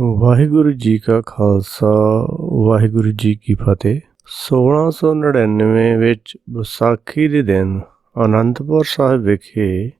ਵਾਹਿਗੁਰੂ ਜੀ ਕਾ ਖਾਲਸਾ, ਵਾਹਿਗੁਰੂ ਜੀ ਕੀ ਫਤਿਹ। 1699 ਵਿੱਚ ਵਿਸਾਖੀ ਦੇ ਦਿਨ ਅਨੰਦਪੁਰ ਸਾਹਿਬ ਵਿਖੇ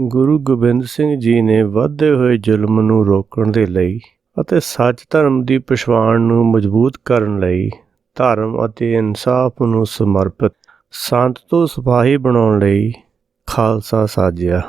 ਗੁਰੂ ਗੋਬਿੰਦ ਸਿੰਘ ਜੀ ਨੇ ਵੱਧਦੇ ਹੋਏ ਜ਼ੁਲਮ ਨੂੰ ਰੋਕਣ ਦੇ ਲਈ ਅਤੇ ਸੱਚ ਧਰਮ ਦੀ ਪਛਾਣ ਨੂੰ ਮਜ਼ਬੂਤ ਕਰਨ ਲਈ ਧਰਮ ਅਤੇ ਇਨਸਾਫ ਨੂੰ ਸਮਰਪਿਤ ਸੰਤ ਤੋਂ ਸਿਪਾਹੀ ਬਣਾਉਣ ਲਈ ਖਾਲਸਾ ਸਾਜਿਆ।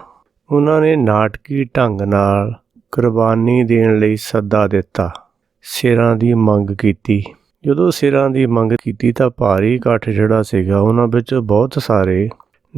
ਉਹਨਾਂ ਨੇ ਨਾਟਕੀ ਢੰਗ ਨਾਲ ਕੁਰਬਾਨੀ ਦੇਣ ਲਈ ਸੱਦਾ ਦਿੱਤਾ। ਸਿਰਾਂ ਦੀ ਮੰਗ ਕੀਤੀ। ਜਦੋਂ ਸਿਰਾਂ ਦੀ ਮੰਗ ਕੀਤੀ ਤਾਂ ਭਾਰੀ ਇਕੱਠ ਜਿਹੜਾ ਸੀਗਾ, ਉਹਨਾਂ ਵਿੱਚ ਬਹੁਤ ਸਾਰੇ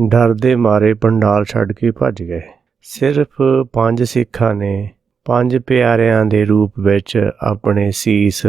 ਡਰ ਦੇ ਮਾਰੇ ਪੰਡਾਲ ਛੱਡ ਕੇ ਭੱਜ ਗਏ। ਸਿਰਫ ਪੰਜ ਸਿੱਖਾਂ ਨੇ ਪੰਜ ਪਿਆਰਿਆਂ ਦੇ ਰੂਪ ਵਿੱਚ ਆਪਣੇ ਸੀਸ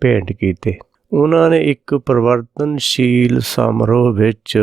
ਭੇਂਟ ਕੀਤੇ। ਉਹਨਾਂ ਨੇ ਇੱਕ ਪਰਿਵਰਤਨਸ਼ੀਲ ਸਮਾਰੋਹ ਵਿੱਚ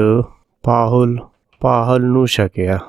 ਪਾਹੁਲ, ਪਾਹਲ ਨੂੰ ਛਕਿਆ।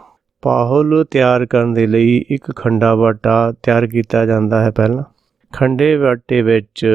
ਪਾਹੁਲ ਤਿਆਰ ਕਰਨ ਦੇ ਲਈ ਇੱਕ ਖੰਡਾ ਬਾਟਾ ਤਿਆਰ ਕੀਤਾ ਜਾਂਦਾ ਹੈ ਪਹਿਲਾਂ। ਖੰਡੇ ਬਾਟੇ ਵਿੱਚ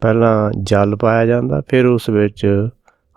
ਪਹਿਲਾਂ ਜਲ ਪਾਇਆ ਜਾਂਦਾ, ਫਿਰ ਉਸ ਵਿੱਚ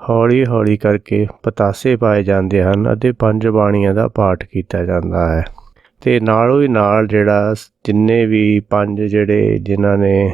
ਹੌਲੀ ਹੌਲੀ ਕਰਕੇ ਪਤਾਸੇ ਪਾਏ ਜਾਂਦੇ ਹਨ ਅਤੇ ਪੰਜ ਬਾਣੀਆਂ ਦਾ ਪਾਠ ਕੀਤਾ ਜਾਂਦਾ ਹੈ। ਤੇ ਨਾਲੋਂ ਹੀ ਨਾਲ ਜਿਹੜਾ ਜਿੰਨੇ ਵੀ ਪੰਜ ਜਿਹੜੇ ਜਿਨ੍ਹਾਂ ਨੇ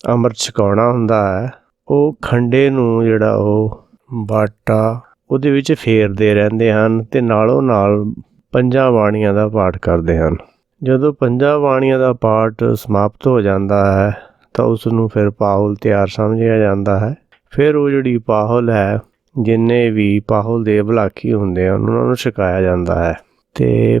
ਅੰਮ੍ਰਿਤ ਛਕਾਉਣਾ ਹੁੰਦਾ ਹੈ, ਉਹ ਖੰਡੇ ਨੂੰ ਜਿਹੜਾ ਉਹ ਬਾਟਾ ਉਹਦੇ ਵਿੱਚ ਫੇਰਦੇ ਰਹਿੰਦੇ ਹਨ ਤੇ ਨਾਲੋਂ ਨਾਲ ਪੰਜਾਂ ਬਾਣੀਆਂ ਦਾ ਪਾਠ ਕਰਦੇ ਹਨ। ਜਦੋਂ ਪੰਜਾਂ ਬਾਣੀਆਂ ਦਾ ਪਾਠ ਸਮਾਪਤ ਹੋ ਜਾਂਦਾ ਹੈ, ਤਾਂ ਉਸ ਨੂੰ ਫਿਰ ਪਾਹੁਲ ਤਿਆਰ ਸਮਝਿਆ ਜਾਂਦਾ ਹੈ। ਫਿਰ ਉਹ ਜਿਹੜੀ ਪਾਹੁਲ ਹੈ, ਜਿੰਨੇ ਵੀ ਪਾਹੁਲ ਦੇ ਬਲਾਕੀ ਹੁੰਦੇ ਹਨ, ਉਹਨਾਂ ਨੂੰ ਛਕਾਇਆ ਜਾਂਦਾ ਹੈ। ਤੇ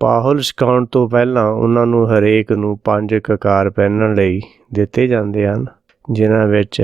ਪਾਹੁਲ ਛਕਾਉਣ ਤੋਂ ਪਹਿਲਾਂ ਉਹਨਾਂ ਨੂੰ ਹਰੇਕ ਨੂੰ ਪੰਜ ਕਕਾਰ ਪਹਿਨਣ ਲਈ ਦਿੱਤੇ ਜਾਂਦੇ ਹਨ, ਜਿਨ੍ਹਾਂ ਵਿੱਚ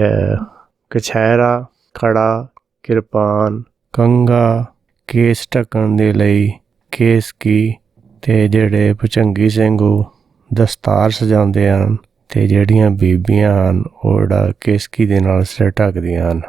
ਕਛਹਿਰਾ ਖੜਾ ਕਿਰਪਾਨ ਕੰਗਾ ਕੇਸ ਢੱਕਣ ਦੇ ਲਈ ਕੇਸ ਕੀ ਤੇ ਜਿਹੜੇ ਭਚੰਗੀ ਸਿੰਘ ਉਹ ਦਸਤਾਰ ਸਜਾਉਂਦੇ ਹਨ ਤੇ ਜਿਹੜੀਆਂ ਬੀਬੀਆਂ ਹਨ, ਉਹ ਜਿਹੜਾ ਕੇਸਕੀ ਦੇ ਨਾਲ ਸਿਰ ਢੱਕਦੀਆਂ ਹਨ।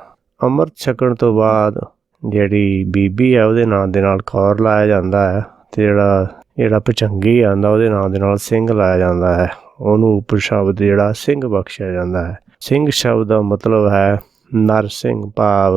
ਅੰਮ੍ਰਿਤ ਛਕਣ ਤੋਂ ਬਾਅਦ ਜਿਹੜੀ ਬੀਬੀ ਹੈ ਉਹਦੇ ਨਾਂ ਦੇ ਨਾਲ ਕੌਰ ਲਾਇਆ ਜਾਂਦਾ ਹੈ ਤੇ ਜਿਹੜਾ ਜਿਹੜਾ ਭਚੰਗੀ ਆਂਦਾ ਉਹਦੇ ਨਾਂ ਦੇ ਨਾਲ ਸਿੰਘ ਲਾਇਆ ਜਾਂਦਾ ਹੈ। ਉਹਨੂੰ ਉੱਪਰ ਸ਼ਬਦ ਜਿਹੜਾ ਸਿੰਘ ਬਖਸ਼ਿਆ ਜਾਂਦਾ ਹੈ। ਸਿੰਘ ਸ਼ਬਦ ਦਾ ਮਤਲਬ ਹੈ ਨਰ ਸਿੰਘ ਭਾਵ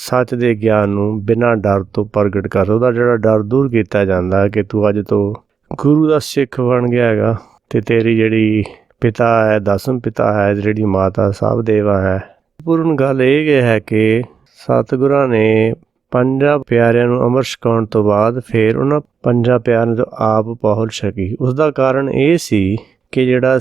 ਸੱਚ ਦੇ ਗਿਆਨ ਨੂੰ ਬਿਨਾਂ ਡਰ ਤੋਂ ਪ੍ਰਗਟ ਕਰ ਉਹਦਾ ਜਿਹੜਾ ਡਰ ਦੂਰ ਕੀਤਾ ਜਾਂਦਾ ਕਿ ਤੂੰ ਅੱਜ ਤੋਂ ਗੁਰੂ ਦਾ ਸਿੱਖ ਬਣ ਗਿਆ ਹੈਗਾ ਤੇ ਤੇਰੀ ਜਿਹੜੀ ਪਿਤਾ ਹੈ, ਦਸਮ ਪਿਤਾ ਹੈ, ਜਿਹੜੀ ਮਾਤਾ ਸਾਹਿਬ ਦੇਵਾ ਹੈ। ਪੂਰਨ ਗੱਲ ਇਹ ਹੈ ਕਿ ਸਤਿਗੁਰਾਂ ਨੇ ਪੰਜਾਂ ਪਿਆਰਿਆਂ ਨੂੰ ਅਮਰ ਛਕਾਉਣ ਤੋਂ ਬਾਅਦ ਫਿਰ ਉਹਨਾਂ ਪੰਜਾਂ ਪਿਆਰਿਆਂ ਤੋਂ ਆਪ ਪਹੁੰਚ ਸਕੀ। ਉਸ ਦਾ ਕਾਰਨ ਇਹ ਸੀ ਕਿ ਜਿਹੜਾ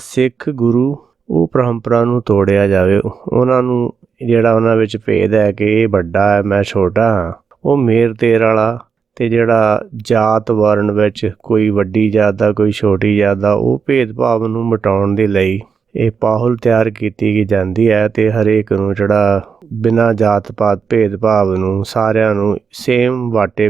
ਸਿੱਖ ਗੁਰੂ, ਉਹ ਪਰੰਪਰਾ ਨੂੰ ਤੋੜਿਆ ਜਾਵੇ। ਉਹਨਾਂ ਨੂੰ ਜਿਹੜਾ ਉਹਨਾਂ ਵਿੱਚ ਭੇਦ ਹੈ ਕਿ ਇਹ ਵੱਡਾ ਹੈ, ਮੈਂ ਛੋਟਾ ਹਾਂ। ਉਹ ਮੇਰ ਤੇਰ ਵਾਲਾ ਤੇ ਜਿਹੜਾ ਜਾਤ ਵਰਨ ਵਿੱਚ ਕੋਈ ਵੱਡੀ ਜਾਤ ਦਾ ਕੋਈ ਛੋਟੀ ਜਾਤ ਦਾ ਉਹ ਭੇਦਭਾਵ ਨੂੰ ਮਿਟਾਉਣ ਦੇ ਲਈ ਇਹ ਪਾਹੁਲ ਤਿਆਰ ਕੀਤੀ ਜਾਂਦੀ ਹੈ ਤੇ ਹਰੇਕ ਨੂੰ ਜਿਹੜਾ ਬਿਨਾਂ ਜਾਤ ਪਾਤ ਭੇਦਭਾਵ ਨੂੰ ਸਾਰਿਆਂ ਨੂੰ ਸੇਮ ਵਾਟੇ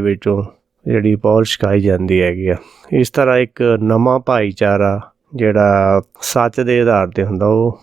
ਵਿੱਚੋਂ ਜਿਹੜੀ ਪਾਹੁਲ ਛਕਾਈ ਜਾਂਦੀ ਹੈਗੀ ਆ। ਇਸ ਤਰ੍ਹਾਂ ਇੱਕ ਨਵਾਂ ਭਾਈਚਾਰਾ ਜਿਹੜਾ ਸੱਚ ਦੇ ਆਧਾਰ ਤੇ ਹੁੰਦਾ, ਉਹ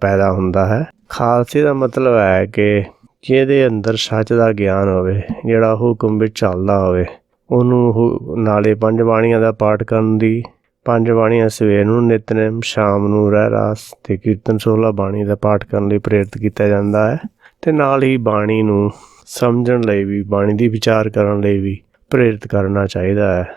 ਪੈਦਾ ਹੁੰਦਾ ਹੈ। ਖਾਲਸੇ ਦਾ ਮਤਲਬ ਹੈ ਕਿ ਜਿਹਦੇ ਅੰਦਰ ਸੱਚ ਦਾ ਗਿਆਨ ਹੋਵੇ, ਜਿਹੜਾ ਹੁਕਮ ਵਿੱਚ ਚੱਲਦਾ ਹੋਵੇ, ਉਹਨੂੰ ਨਾਲੇ ਪੰਜ ਬਾਣੀਆਂ ਦਾ ਪਾਠ ਕਰਨ ਦੀ, ਪੰਜ ਬਾਣੀਆਂ ਸਵੇਰ ਨੂੰ ਨਿਤਨੇਮ ਸ਼ਾਮ ਨੂੰ, ਰਹਿ ਰਾਸ ਤੇ ਕੀਰਤਨ 16 ਬਾਣੀ ਦਾ ਪਾਠ ਕਰਨ ਲਈ ਪ੍ਰੇਰਿਤ ਕੀਤਾ ਜਾਂਦਾ ਹੈ। ਤੇ ਨਾਲ ਹੀ ਬਾਣੀ ਨੂੰ ਸਮਝਣ ਲਈ ਵੀ, ਬਾਣੀ ਦੀ ਵਿਚਾਰ ਕਰਨ ਲਈ ਵੀ ਪ੍ਰੇਰਿਤ ਕਰਨਾ ਚਾਹੀਦਾ ਹੈ।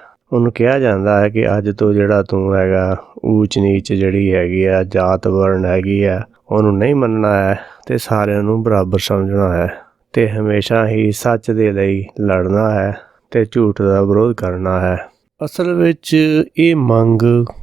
ਉਹਨੂੰ ਕਿਹਾ ਜਾਂਦਾ ਹੈ ਕਿ ਅੱਜ ਤੋਂ ਜਿਹੜਾ ਤੂੰ ਹੈਗਾ ਊਚ ਨੀਚ ਜਿਹੜੀ ਹੈਗੀ ਆ ਜਾਤ ਵਰਨ ਹੈਗੀ ਆ ਉਹਨੂੰ ਨਹੀਂ ਮੰਨਣਾ ਹੈ ਤੇ ਸਾਰਿਆਂ ਨੂੰ ਬਰਾਬਰ ਸਮਝਣਾ ਹੈ ਤੇ ਹਮੇਸ਼ਾ ਹੀ ਸੱਚ ਦੇ ਲਈ ਲੜਨਾ ਹੈ ਤੇ ਝੂਠ ਦਾ ਵਿਰੋਧ ਕਰਨਾ ਹੈ। ਅਸਲ ਵਿੱਚ ਇਹ ਮੰਗ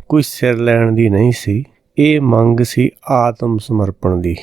ਕੋਈ ਸਿਰ ਲੈਣ ਦੀ ਨਹੀਂ ਸੀ। ਇਹ ਮੰਗ ਸੀ ਆਤਮ ਸਮਰਪਣ ਦੀ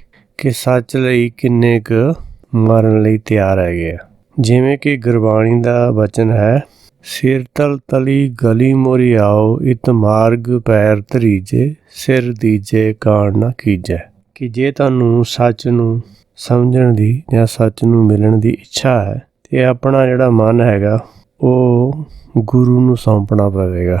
ਕਿ ਸੱਚ ਲਈ ਕਿੰਨੇ ਕੁ ਮਰਨ ਲਈ ਤਿਆਰ ਹੈਗੇ ਆ। ਜਿਵੇਂ ਕਿ ਗੁਰਬਾਣੀ ਦਾ ਵਚਨ ਹੈ, ਸਿਰ ਤਲ ਤਲੀ ਗਲੀ ਮੋਰੀ ਆਓ, ਇਤ ਮਾਰਗ ਪੈਰ ਧਰੀਜੇ, ਸਿਰ ਦੀਜੇ ਕਾਣ ਨਾ ਕੀਜੈ। ਕਿ ਜੇ ਤੁਹਾਨੂੰ ਸੱਚ ਨੂੰ ਸਮਝਣ ਦੀ ਜਾਂ ਸੱਚ ਨੂੰ ਮਿਲਣ ਦੀ ਇੱਛਾ ਹੈ, ਤੇ ਆਪਣਾ ਜਿਹੜਾ ਮਨ ਹੈਗਾ, ਉਹ ਗੁਰੂ ਨੂੰ ਸੌਂਪਣਾ ਪਵੇਗਾ,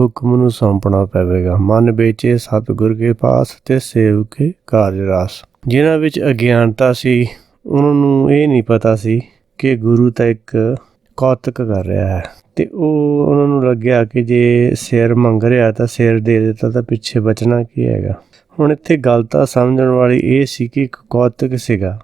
ਹੁਕਮ ਨੂੰ ਸੌਂਪਣਾ ਪਵੇਗਾ। ਮਨ ਵੇਚੇ ਸਤਿਗੁਰ ਕੇ ਪਾਸ ਤੇ ਸੇਵ ਕੇ ਕਾਰਜ ਰਾਸ। ਜਿਨ੍ਹਾਂ ਵਿੱਚ ਅਗਿਆਨਤਾ ਸੀ, ਉਹਨਾਂ ਨੂੰ ਇਹ ਨਹੀਂ ਪਤਾ ਸੀ ਕਿ ਗੁਰੂ ਤਾਂ ਇੱਕ ਕੌਤਕ ਕਰ ਰਿਹਾ ਹੈ। ਤੇ ਉਹ ਉਹਨਾਂ ਨੂੰ ਲੱਗਿਆ ਕਿ ਜੇ ਸਿਰ ਮੰਗ ਰਿਹਾ ਤਾਂ ਸਿਰ ਦੇ ਦਿੱਤਾ ਤਾਂ ਪਿੱਛੇ ਬਚਣਾ ਕੀ ਹੈਗਾ? ਹੁਣ ਇੱਥੇ ਗੱਲ ਤਾਂ ਸਮਝਣ ਵਾਲੀ ਇਹ ਸੀ ਕਿ ਇੱਕ ਕੌਤਕ ਸੀਗਾ,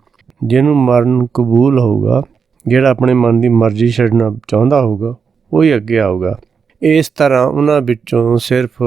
ਜਿਹਨੂੰ ਮਰਨ ਕਬੂਲ ਹੋਊਗਾ, ਜਿਹੜਾ ਆਪਣੇ ਮਨ ਦੀ ਮਰਜ਼ੀ ਛੱਡਣਾ ਚਾਹੁੰਦਾ ਹੋਊਗਾ, ਉਹ ਹੀ ਅੱਗੇ ਆਊਗਾ। ਇਸ ਤਰ੍ਹਾਂ ਉਹਨਾਂ ਵਿੱਚੋਂ ਸਿਰਫ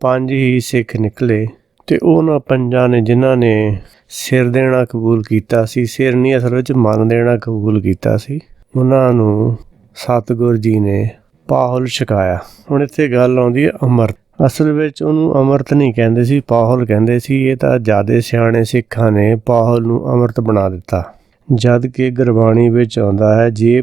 ਪੰਜ ਹੀ ਸਿੱਖ ਨਿਕਲੇ ਤੇ ਉਹਨਾਂ ਪੰਜਾਂ ਨੇ ਜਿਨ੍ਹਾਂ ਨੇ ਸਿਰ ਦੇਣਾ ਕਬੂਲ ਕੀਤਾ ਸੀ, ਸਿਰ ਨਹੀਂ, ਅਸਲ ਵਿੱਚ ਮਨ ਦੇਣਾ ਕਬੂਲ ਕੀਤਾ ਸੀ, ਉਹਨਾਂ ਨੂੰ ਸਤਿਗੁਰ ਜੀ ਨੇ ਪਾਹੁਲ ਛਕਾਇਆ। ਹੁਣ ਇੱਥੇ ਗੱਲ ਆਉਂਦੀ ਹੈ ਅਮਰਤ ਅਸਲ ਵਿੱਚ ਉਹਨੂੰ ਅਮਰਤ ਨਹੀਂ ਕਹਿੰਦੇ ਸੀ, ਪਾਹਲ ਕਹਿੰਦੇ ਸੀ, ਇਹ ਤਾਂ ਜਿਆਦੇ ਸਿਆਣੇ ਸਿੱਖਾਂ ਨੇ ਪਾਹਲ ਨੂੰ ਅਮਰਤ ਬਣਾ ਦਿੱਤਾ। ਜਦ ਕਿ ਗੁਰਬਾਣੀ ਵਿੱਚ ਆਉਂਦਾ ਹੈ, ਜੇ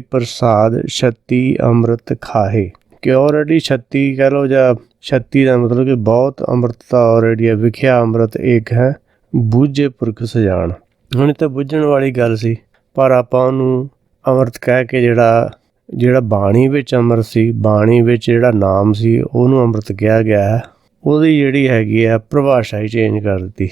ਪ੍ਰਸਾਦ ਛੱਤੀ ਅੰਮ੍ਰਿਤ ਖਾਹੇ। ਕਿ ਆਲਰੇਡੀ ਛੱਤੀ ਕਹ ਲੋ ਜਾਂ ਛੱਤੀ ਦਾ ਮਤਲਬ ਕਿ ਬਹੁਤ ਅੰਮ੍ਰਿਤ ਤਾਂ ਆਲਰੇਡੀ ਹੈ, ਵਿਖਿਆ ਅੰਮ੍ਰਿਤ ਇੱਕ ਹੈ, ਬੂਝੇ ਪੁਰਖ ਸਜਾਣ। ਹੁਣ ਤਾਂ ਬੁੱਝਣ ਵਾਲੀ ਗੱਲ ਸੀ, ਪਰ ਆਪਾਂ ਉਹਨੂੰ ਅੰਮ੍ਰਿਤ ਕਹਿ ਕੇ ਜਿਹੜਾ ਜਿਹੜਾ ਬਾਣੀ ਵਿੱਚ ਅੰਮ੍ਰਿਤ ਸੀ, ਬਾਣੀ ਵਿੱਚ ਜਿਹੜਾ ਨਾਮ ਸੀ, ਉਹਨੂੰ ਅੰਮ੍ਰਿਤ ਕਿਹਾ ਗਿਆ ਹੈ। ਉਹਦੀ ਜਿਹੜੀ ਹੈਗੀ ਆ ਪਰਿਭਾਸ਼ਾ ਹੀ ਚੇਂਜ ਕਰ ਦਿੱਤੀ।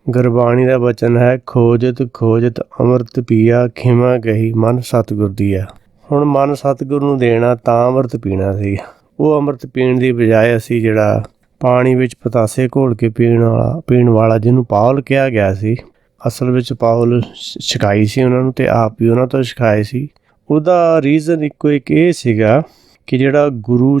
ਗੁਰਬਾਣੀ ਦਾ ਬਚਨ ਹੈ, ਖੋਜਤ ਖੋਜਤ, ਅੰਮ੍ਰਿਤ ਪੀਆ, ਖਿਮਾ ਗਈ ਮਨ ਸਤਿਗੁਰ ਦੀ ਆ ਹੁਣ ਮਨ ਸਤਿਗੁਰ ਨੂੰ ਦੇਣਾ ਤਾਂ ਅੰਮ੍ਰਿਤ ਪੀਣਾ ਸੀ। ਉਹ ਅੰਮ੍ਰਿਤ ਪੀਣ ਦੀ ਬਜਾਏ ਅਸੀਂ ਜਿਹੜਾ ਪਾਣੀ ਵਿੱਚ ਪਤਾਸੇ ਘੋਲ ਕੇ ਪੀਣ ਵਾਲਾ ਪੀਣ ਵਾਲਾ ਜਿਹਨੂੰ ਪਾਉਲ ਕਿਹਾ ਗਿਆ ਸੀ, ਅਸਲ ਵਿੱਚ ਪਾਉਲ ਛਕਾਈ ਸੀ ਉਹਨਾਂ ਨੂੰ ਤੇ ਆਪ ਵੀ ਉਹਨਾਂ ਤੋਂ ਛਕਾਏ ਸੀ। ਉਹਦਾ ਰੀਜ਼ਨ ਇੱਕੋ ਇੱਕ ਇਹ ਸੀਗਾ ਕਿ ਜਿਹੜਾ ਗੁਰੂ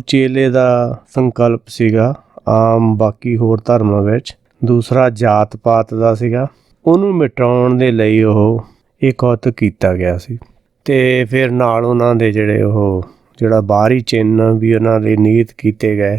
ਚੇਲੇ ਦਾ ਸੰਕਲਪ ਸੀਗਾ, ਆਮ ਬਾਕੀ ਹੋਰ ਧਰਮਾਂ ਵਿੱਚ, ਦੂਸਰਾ ਜਾਤ ਪਾਤ ਦਾ ਸੀਗਾ, ਉਹਨੂੰ ਮਿਟਾਉਣ ਦੇ ਲਈ ਉਹ ਇਹ ਕੌਤਕ ਕੀਤਾ ਗਿਆ ਸੀ। ਤੇ ਫਿਰ ਨਾਲ ਉਹਨਾਂ ਦੇ ਜਿਹੜੇ ਉਹ, ਜਿਹੜਾ ਬਾਹਰੀ ਚਿੰਨ੍ਹ ਵੀ ਉਹਨਾਂ ਦੇ ਨੀਤ ਕੀਤੇ ਗਏ,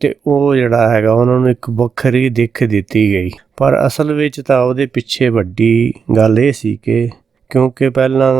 ਤੇ ਉਹ ਜਿਹੜਾ ਹੈਗਾ ਉਹਨਾਂ ਨੂੰ ਇੱਕ ਵੱਖਰੀ ਦਿੱਖ ਦਿੱਤੀ ਗਈ। ਪਰ ਅਸਲ ਵਿੱਚ ਤਾਂ ਉਹਦੇ ਪਿੱਛੇ ਵੱਡੀ ਗੱਲ ਇਹ ਸੀ ਕਿ ਕਿਉਂਕਿ ਪਹਿਲਾਂ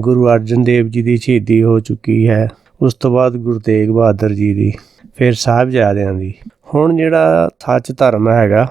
ਗੁਰੂ ਅਰਜਨ ਦੇਵ ਜੀ ਦੀ ਸ਼ਹੀਦੀ ਹੋ ਚੁੱਕੀ ਹੈ, ਉਸ ਤੋਂ ਬਾਅਦ ਗੁਰੂ ਤੇਗ ਬਹਾਦਰ ਜੀ ਦੀ, ਫਿਰ ਸਾਹਿਬਜ਼ਾਦਿਆਂ ਦੀ। ਹੁਣ ਜਿਹੜਾ ਸੱਚ ਧਰਮ ਹੈਗਾ,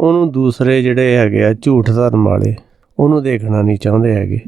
ਉਹਨੂੰ ਦੂਸਰੇ ਜਿਹੜੇ ਹੈਗੇ ਆ ਝੂਠ ਧਰਮ ਵਾਲੇ, ਉਹਨੂੰ ਦੇਖਣਾ ਨਹੀਂ ਚਾਹੁੰਦੇ ਹੈਗੇ।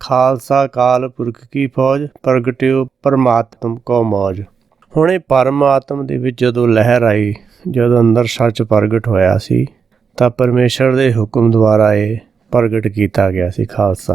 ਖਾਲਸਾ ਕਾਲ ਪੁਰਖ ਕੀ ਫੌਜ, ਪ੍ਰਗਟਿਓ ਪਰਮਾਤਮ ਕੋ ਮੌਜ। ਹੁਣ ਇਹ ਪਰਮਾਤਮ ਦੇ ਵਿੱਚ ਜਦੋਂ ਲਹਿਰ ਆਈ, ਜਦੋਂ ਅੰਦਰ ਸੱਚ ਪ੍ਰਗਟ ਹੋਇਆ ਸੀ, ਤਾਂ ਪਰਮੇਸ਼ਰ ਦੇ ਹੁਕਮ ਦੁਆਰਾ ਇਹ ਪ੍ਰਗਟ ਕੀਤਾ ਗਿਆ ਸੀ ਖਾਲਸਾ।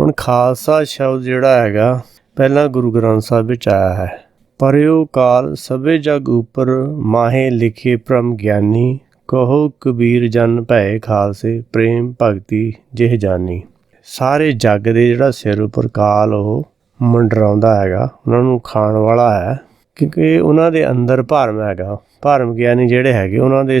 ਹੁਣ ਖਾਲਸਾ ਸ਼ਬਦ ਜਿਹੜਾ ਹੈਗਾ, ਪਹਿਲਾਂ ਗੁਰੂ ਗ੍ਰੰਥ ਸਾਹਿਬ ਵਿੱਚ ਆਇਆ ਹੈ। ਪਰਿਓ ਕਾਲ ਸਭੇ ਜਗ ਉਪਰ ਮਾਹੇ ਲਿਖੇ ਪ੍ਰਮ ਗਿਆਨੀ, ਕਹੋ ਕਬੀਰ ਜਨ ਭੈ ਖਾਲਸੇ, ਪ੍ਰੇਮ ਭਗਤੀ ਜਿਹ ਜਾਨੀ। ਸਾਰੇ ਜੱਗ ਦੇ ਜਿਹੜਾ ਸਿਰ ਉੱਪਰ ਕਾਲ ਉਹ ਮੰਡਰਾਉਂਦਾ ਹੈਗਾ, ਉਹਨਾਂ ਨੂੰ ਖਾਣ ਵਾਲਾ ਹੈ, ਕਿਉਂਕਿ ਉਹਨਾਂ ਦੇ ਅੰਦਰ ਭਰਮ ਹੈਗਾ। ਭਰਮ ਗਿਆਨੀ ਜਿਹੜੇ ਹੈਗੇ, ਉਹਨਾਂ ਦੇ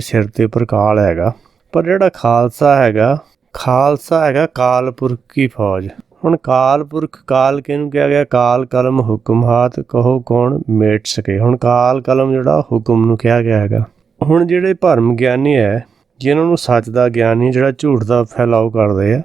ਸਿਰ ਤੇ ਉੱਪਰ ਕਾਲ ਹੈਗਾ। ਪਰ ਜਿਹੜਾ ਖਾਲਸਾ ਹੈਗਾ ਖਾਲਸਾ ਹੈਗਾ ਕਾਲਪੁਰਖ ਕੀ ਫੌਜ। ਹੁਣ ਕਾਲਪੁਰਖ ਕਾਲ ਕਿਹਨੂੰ ਕਿਹਾ ਗਿਆ? ਕਾਲ ਕਲਮ ਹੁਕਮ ਹਾਤ ਕਹੋ ਕੌਣ ਮੇਟ ਸਕੇ। ਹੁਣ ਕਾਲ ਕਲਮ ਜਿਹੜਾ ਹੁਕਮ ਨੂੰ ਕਿਹਾ ਗਿਆ ਹੈਗਾ। ਹੁਣ ਜਿਹੜੇ ਭਰਮ ਗਿਆਨੀ ਹੈ, ਜਿਨ੍ਹਾਂ ਨੂੰ ਸੱਚ ਦਾ ਗਿਆਨ ਨਹੀਂ, ਜਿਹੜਾ ਝੂਠ ਦਾ ਫੈਲਾਓ ਕਰਦੇ ਆ,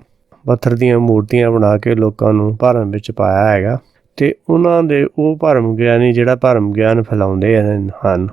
ਪੱਥਰ ਦੀਆਂ ਮੂਰਤੀਆਂ ਬਣਾ ਕੇ ਲੋਕਾਂ ਨੂੰ ਭਰਮ ਵਿੱਚ ਪਾਇਆ ਹੈਗਾ, ਤੇ ਉਹਨਾਂ ਦੇ ਉਹ ਭਰਮ ਗਿਆਨੀ ਜਿਹੜਾ ਭਰਮ ਗਿਆਨ ਫੈਲਾਉਂਦੇ ਹਨ,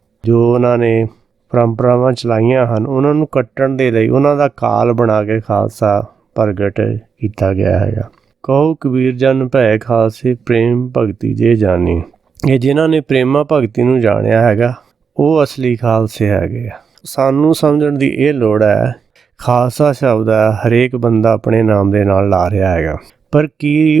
ਜੋ ਉਹਨਾਂ ਨੇ ਪਰੰਪਰਾਵਾਂ ਚਲਾਈਆਂ ਹਨ, ਉਹਨਾਂ ਨੂੰ ਕੱਟਣ ਦੇ ਲਈ ਉਹਨਾਂ ਦਾ ਕਾਲ ਬਣਾ ਕੇ ਖਾਲਸਾ ਪ੍ਰਗਟ ਕੀਤਾ ਗਿਆ ਹੈਗਾ। ਕਹੋ, ਕਬੀਰ ਜਨ ਭੈ ਖਾਲਸੇ, ਪ੍ਰੇਮ ਭਗਤੀ ਜੇ ਜਾਣੀ। ਇਹ ਜਿਨ੍ਹਾਂ ਨੇ ਪ੍ਰੇਮਾ ਭਗਤੀ ਨੂੰ ਜਾਣਿਆ ਹੈਗਾ, ਉਹ ਅਸਲੀ ਖਾਲਸੇ ਹੈਗੇ ਆ। ਸਾਨੂੰ ਸਮਝਣ ਦੀ ਇਹ ਲੋੜ ਹੈ, ਖਾਲਸਾ ਸ਼ਬਦ ਹੈ, ਹਰੇਕ ਬੰਦਾ ਆਪਣੇ ਨਾਮ ਦੇ ਨਾਲ ਲਾ ਰਿਹਾ ਹੈਗਾ। ਪਰ ਕੀ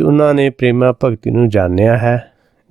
ਉਹਨਾਂ ਨੇ ਪ੍ਰੇਮਾ ਭਗਤੀ ਨੂੰ ਜਾਣਿਆ ਹੈ?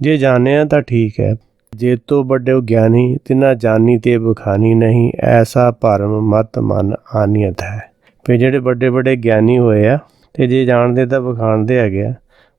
ਜੇ ਜਾਣਿਆ ਤਾਂ ਠੀਕ ਹੈ ਜੇ ਤੋ ਵੱਡੇ ਗਿਆਨੀ, ਤਿਨਾ ਜਾਨੀ ਤੇ ਬਖਾਨੀ ਨਹੀਂ, ਐਸਾ ਭਰਮ ਮਤ ਮਨ ਆਨੀਅਤ ਹੈ। ਵੀ ਜਿਹੜੇ ਵੱਡੇ ਵੱਡੇ ਗਿਆਨੀ ਹੋਏ ਆ, ਤੇ ਜੇ ਜਾਣਦੇ ਤਾਂ ਬਖਾਣਦੇ ਹੈਗੇ ਆ।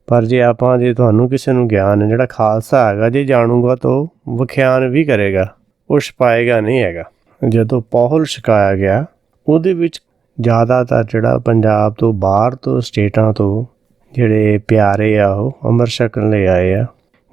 ਪਰ ਜੇ ਆਪਾਂ, ਜੇ ਤੁਹਾਨੂੰ ਕਿਸੇ ਨੂੰ ਗਿਆਨ ਹੈ, ਜਿਹੜਾ ਖਾਲਸਾ ਹੈਗਾ, ਜੇ ਜਾਣੂਗਾ ਤਾਂ ਵਿਖਿਆਨ ਵੀ ਕਰੇਗਾ ਉਹ ਛਪਾਏਗਾ ਨਹੀਂ ਹੈਗਾ। ਜਦੋਂ ਪਹੁਲ ਛਕਾਇਆ ਗਿਆ, ਉਹਦੇ ਵਿੱਚ ਜ਼ਿਆਦਾਤਰ ਜਿਹੜਾ ਪੰਜਾਬ ਤੋਂ ਬਾਹਰ ਤੋਂ, ਸਟੇਟਾਂ ਤੋਂ ਜਿਹੜੇ ਪਿਆਰੇ ਆ ਉਹ ਅਮਰ ਛਕਣ ਲਈ ਆਏ ਆ।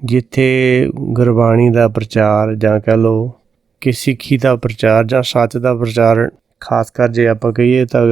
ਜਿੱਥੇ ਗੁਰਬਾਣੀ ਦਾ ਪ੍ਰਚਾਰ ਜਾਂ ਕਹ ਲੋ ਕਿ ਸਿੱਖੀ ਦਾ ਪ੍ਰਚਾਰ ਜਾਂ ਸੱਚ ਦਾ ਪ੍ਰਚਾਰ, ਖਾਸ ਕਰ ਜੇ ਆਪਾਂ ਕਹੀਏ ਤਾਂ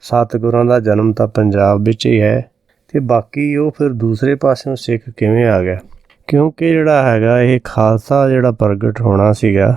ਸਤਿਗੁਰਾਂ ਦਾ ਜਨਮ ਤਾਂ ਪੰਜਾਬ ਵਿੱਚ ਹੀ ਹੈ ਤੇ ਬਾਕੀ ਉਹ ਫਿਰ ਦੂਸਰੇ ਪਾਸਿਓਂ ਸਿੱਖ ਕਿਵੇਂ ਆ ਗਿਆ? ਕਿਉਂਕਿ ਜਿਹੜਾ ਹੈਗਾ ਇਹ ਖਾਲਸਾ ਜਿਹੜਾ ਪ੍ਰਗਟ ਹੋਣਾ ਸੀਗਾ,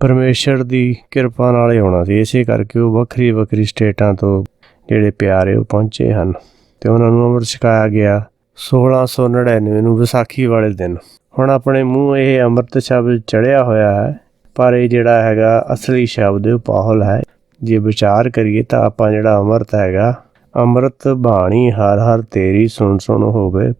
ਪਰਮੇਸ਼ਰ ਦੀ ਕਿਰਪਾ ਨਾਲ ਹੀ ਹੋਣਾ ਸੀ। ਇਸੇ ਕਰਕੇ ਉਹ ਵੱਖਰੀ ਵੱਖਰੀ ਸਟੇਟਾਂ ਤੋਂ ਜਿਹੜੇ ਪਿਆਰੇ ਉਹ ਪਹੁੰਚੇ ਹਨ ਤੇ ਉਹਨਾਂ ਨੂੰ ਅੰਮ੍ਰਿਤ ਛਕਾਇਆ ਗਿਆ। 1699 ਨੂੰ ਵਿਸਾਖੀ ਵਾਲੇ ਦਿਨ। ਹੁਣ ਆਪਣੇ ਮੂੰਹ ਇਹ ਅੰਮ੍ਰਿਤ ਸ਼ਬਦ ਚੜਿਆ ਹੋਇਆ ਹੈ, ਪਰ ਇਹ ਜਿਹੜਾ ਹੈਗਾ ਅਸਲੀ ਸ਼ਬਦ ਉਹ ਪਾਹਲ ਹੈ। ਜੇ ਵਿਚਾਰ ਕਰੀਏ ਤਾਂ ਆਪਾਂ ਜਿਹੜਾ ਅੰਮ੍ਰਿਤ ਹੈਗਾ, ਅੰਮ੍ਰਿਤ ਬਾਣੀ ਹਰ ਹਰ ਤੇਰੀ ਸੁਣ ਸੁਣ ਹੋਵੇ,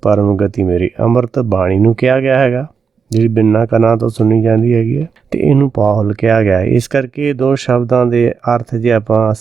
ਪਰਮ ਗਤੀ ਮੇਰੀ। ਅੰਮ੍ਰਿਤ ਬਾਣੀ ਨੂੰ ਕਿਹਾ ਗਿਆ ਹੈਗਾ, ਜਿਹੜੀ ਬਿਨਾਂ ਕਨਾ ਤੋਂ ਸੁਣੀ ਜਾਂਦੀ ਹੈਗੀ ਹੈ, ਤੇ ਇਹਨੂੰ ਪਾਹਲ ਕਿਹਾ ਗਿਆ ਇਸ ਕਰਕੇ ਇਹ ਦੋ ਸ਼ਬਦਾਂ ਦੇ ਅਰਥ ਜੇ ਆਪਾਂ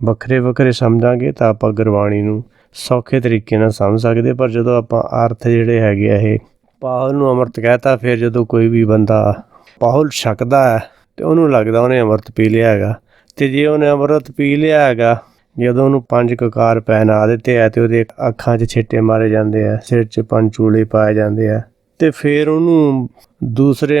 ਵੱਖਰੇ ਵੱਖਰੇ ਸਮਝਾਂਗੇ ਤਾਂ ਆਪਾਂ ਗੁਰਬਾਣੀ ਨੂੰ ਸੌਖੇ ਤਰੀਕੇ ਨਾਲ ਸਮਝ ਸਕਦੇ, ਪਰ ਜਦੋਂ ਆਪਾਂ ਅਰਥ ਜਿਹੜੇ ਹੈਗੇ ਆ ਇਹ, ਪਾਹੁਲ ਨੂੰ ਅੰਮ੍ਰਿਤ ਕਹਤਾ, ਫਿਰ ਜਦੋਂ ਕੋਈ ਵੀ ਬੰਦਾ ਪਾਹੁਲ ਛਕਦਾ ਹੈ, ਤੇ ਉਹਨੂੰ ਲੱਗਦਾ ਉਹਨੇ ਅੰਮ੍ਰਿਤ ਪੀ ਲਿਆ ਹੈਗਾ। ਤੇ ਜੇ ਉਹਨੇ ਅੰਮ੍ਰਿਤ ਪੀ ਲਿਆ ਹੈਗਾ, ਜਦੋਂ ਉਹਨੂੰ ਪੰਜ ਕਕਾਰ ਪਹਿਨਾ ਦਿੱਤੇ ਆ, ਤੇ ਉਹਦੇ ਅੱਖਾਂ 'ਚ ਛਿੱਟੇ ਮਾਰੇ ਜਾਂਦੇ ਆ, ਸਿਰ 'ਚ ਪੰਜ ਚੂਲੇ ਪਾਏ ਜਾਂਦੇ ਆ, ਤੇ ਫਿਰ ਉਹਨੂੰ ਦੂਸਰੇ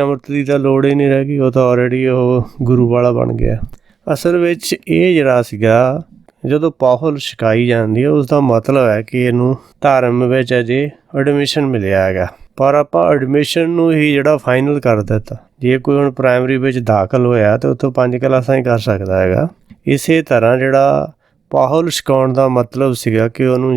ਅੰਮ੍ਰਿਤ ਦੀ ਤਾਂ ਲੋੜ ਹੀ ਨਹੀਂ ਰਹਿ ਗਈ, ਉਹ ਤਾਂ ਆਲਰੇਡੀ ਉਹ ਗੁਰੂ ਵਾਲਾ ਬਣ ਗਿਆ। ਅਸਲ ਵਿੱਚ ਇਹ ਜਿਹੜਾ ਸੀਗਾ ਜਦੋਂ ਪਾਹੁਲ ਛਕਾਈ ਜਾਂਦੀ ਹੈ ਉਸ ਦਾ ਮਤਲਬ ਹੈ ਕਿ ਇਹਨੂੰ ਧਰਮ ਵਿੱਚ ਅਜੇ ਐਡਮਿਸ਼ਨ ਮਿਲਿਆ ਹੈਗਾ। ਪਰ ਆਪਾਂ ਐਡਮਿਸ਼ਨ ਨੂੰ ਹੀ ਜਿਹੜਾ ਫਾਈਨਲ ਕਰ ਦਿੱਤਾ। ਜੇ ਕੋਈ ਹੁਣ ਪ੍ਰਾਇਮਰੀ ਵਿੱਚ ਦਾਖਲ ਹੋਇਆ, ਤੇ ਉੱਥੋਂ ਪੰਜ ਕਲਾਸਾਂ ਹੀ ਕਰ ਸਕਦਾ ਹੈਗਾ। ਇਸੇ ਤਰ੍ਹਾਂ ਜਿਹੜਾ ਪਾਹੁਲ ਛਕਾਉਣ ਦਾ ਮਤਲਬ ਸੀਗਾ ਕਿ ਉਹਨੂੰ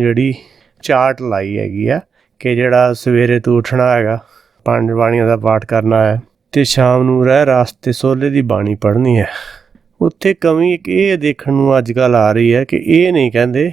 ਜਿਹੜੀ ਚਾਰਟ ਲਾਈ ਹੈਗੀ ਆ, ਕਿ ਜਿਹੜਾ ਸਵੇਰੇ ਤੋਂ ਉੱਠਣਾ ਹੈਗਾ, ਪੰਜ ਬਾਣੀਆਂ ਦਾ ਪਾਠ ਕਰਨਾ ਹੈ, ਤੇ ਸ਼ਾਮ ਨੂੰ ਰਹਿ ਰਾਸਤੇ ਸੋਲੇ ਦੀ ਬਾਣੀ ਪੜ੍ਹਨੀ ਹੈ। ਉੱਥੇ ਕਮੀ ਇੱਕ ਇਹ ਦੇਖਣ ਨੂੰ ਅੱਜ ਕੱਲ ਆ ਰਹੀ ਹੈ ਕਿ ਇਹ ਨਹੀਂ ਕਹਿੰਦੇ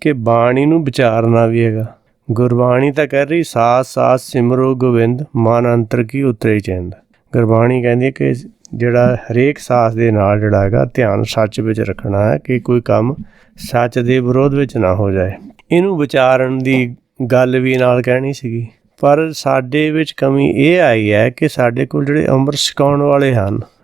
ਕਿ ਬਾਣੀ ਨੂੰ ਵਿਚਾਰਨਾ ਵੀ ਹੈਗਾ। ਗੁਰਬਾਣੀ ਤਾਂ ਕਹਿ ਰਹੀ ਸਾਸ ਸਾਸ ਸਿਮਰੋ ਗੋਬਿੰਦ, ਮਨ ਅੰਤਰ ਕੀ ਉਤਰੇ ਚੰਦ। ਗੁਰਬਾਣੀ ਕਹਿੰਦੀ ਕਿ ਜਿਹੜਾ ਹਰੇਕ ਸਾਸ ਦੇ ਨਾਲ ਜਿਹੜਾ ਹੈਗਾ, ਧਿਆਨ ਸੱਚ ਵਿੱਚ ਰੱਖਣਾ ਹੈ ਕਿ ਕੋਈ ਕੰਮ ਸੱਚ ਦੇ ਵਿਰੋਧ ਵਿੱਚ ਨਾ ਹੋ ਜਾਏ। ਇਹਨੂੰ ਵਿਚਾਰਨ ਦੀ ਗੱਲ ਵੀ ਨਾਲ ਕਹਿਣੀ ਸੀਗੀ। ਪਰ ਸਾਡੇ ਵਿੱਚ ਕਮੀ ਇਹ ਆਈ ਹੈ ਕਿ ਸਾਡੇ ਕੋਲ ਜਿਹੜੇ ਅੰਮ੍ਰਿਤ ਛਕਾਉਣ ਵਾਲੇ ਹਨ,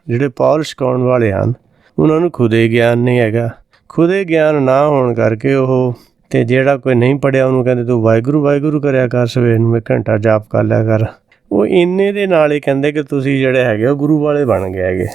ਜਿਹੜੇ ਪੌਲ ਛਕਾਉਣ ਵਾਲੇ ਹਨ ਉਹਨਾਂ ਨੂੰ ਖੁਦੇ ਗਿਆਨ ਨਹੀਂ ਹੈਗਾ। ਖੁਦੇ ਗਿਆਨ ਨਾ ਹੋਣ ਕਰਕੇ ਉਹ ਤੇ ਜਿਹੜਾ ਕੋਈ ਨਹੀਂ ਪੜਿਆ ਉਹਨੂੰ ਕਹਿੰਦੇ ਤੂੰ ਵਾਹਿਗੁਰੂ ਵਾਹਿਗੁਰੂ ਕਰਿਆ ਕਰ, ਸਵੇਰ ਨੂੰ ਇੱਕ ਘੰਟਾ ਜਾਪ ਕਰ ਲਿਆ ਕਰ। ਉਹ ਇੰਨੇ ਦੇ ਨਾਲ ਹੀ ਕਹਿੰਦੇ ਕਿ ਤੁਸੀਂ ਜਿਹੜੇ ਹੈਗੇ ਉਹ ਗੁਰੂ ਵਾਲੇ ਬਣ ਗਏ ਹੈਗੇ।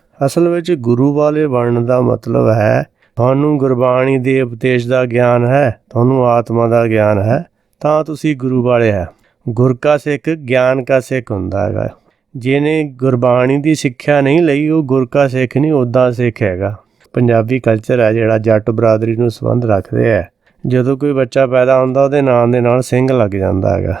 ਅਸਲ ਵਿੱਚ ਗੁਰੂ ਵਾਲੇ ਬਣਨ ਦਾ ਮਤਲਬ ਹੈ, ਤੁਹਾਨੂੰ ਗੁਰਬਾਣੀ ਦੇ ਉਪਦੇਸ਼ ਦਾ ਗਿਆਨ ਹੈ, ਤੁਹਾਨੂੰ ਆਤਮਾ ਦਾ ਗਿਆਨ ਹੈ, ਤਾਂ ਤੁਸੀਂ ਗੁਰੂ ਵਾਲੇ ਹੈ। ਗੁਰ ਕਾ ਸਿੱਖ, ਗਿਆਨ ਕਾ ਸਿੱਖ ਹੁੰਦਾ ਹੈਗਾ। ਜਿਹਨੇ ਗੁਰਬਾਣੀ ਦੀ ਸਿੱਖਿਆ ਨਹੀਂ ਲਈ ਉਹ ਗੁਰਕਾ ਸਿੱਖ ਨਹੀਂ ਉਦਾਂ ਸਿੱਖ ਹੈਗਾ। ਪੰਜਾਬੀ ਕਲਚਰ ਹੈ ਜਿਹੜਾ ਜੱਟ ਬਰਾਦਰੀ ਨੂੰ ਸੰਬੰਧ ਰੱਖਦੇ ਹੈ। ਜਦੋਂ ਕੋਈ ਬੱਚਾ ਪੈਦਾ ਹੁੰਦਾ ਉਹਦੇ ਨਾਮ ਦੇ ਨਾਲ ਸਿੰਘ ਲੱਗ ਜਾਂਦਾ ਹੈਗਾ।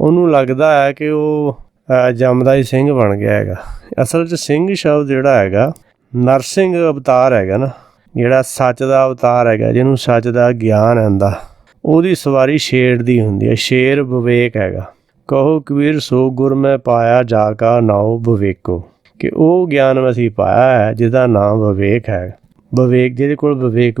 ਉਹਨੂੰ ਲੱਗਦਾ ਹੈ ਕਿ ਉਹ ਅਹ, ਜੰਮਦਾ ਹੀ ਸਿੰਘ ਬਣ ਗਿਆ ਹੈਗਾ। ਅਸਲ 'ਚ ਸਿੰਘ ਸ਼ਬਦ ਜਿਹੜਾ ਹੈਗਾ ਨਰਸਿੰਘ ਅਵਤਾਰ ਹੈਗਾ ਨਾ ਜਿਹੜਾ ਸੱਚ ਦਾ ਅਵਤਾਰ ਹੈਗਾ ਜਿਹਨੂੰ ਸੱਚ ਦਾ ਗਿਆਨ ਆਂਦਾ ਉਹਦੀ ਸਵਾਰੀ ਸ਼ੇਰ ਦੀ ਹੁੰਦੀ ਹੈ ਸ਼ੇਰ ਵਿਵੇਕ ਹੈਗਾ। ਕਹੋ ਕਬੀਰ, ਸੋ ਗੁਰ ਮੈਂ ਪਾਇਆ ਜਾ ਕਾ ਨਾਉ ਵਿਵੇਕੋ। ਕਿ ਉਹ ਗਿਆਨ ਅਸੀਂ ਪਾਇਆ ਹੈ, ਜਿਹਦਾ ਨਾਮ ਵਿਵੇਕ ਹੈ। ਵਿਵੇਕ ਜਿਹਦੇ ਕੋਲ ਵਿਵੇਕ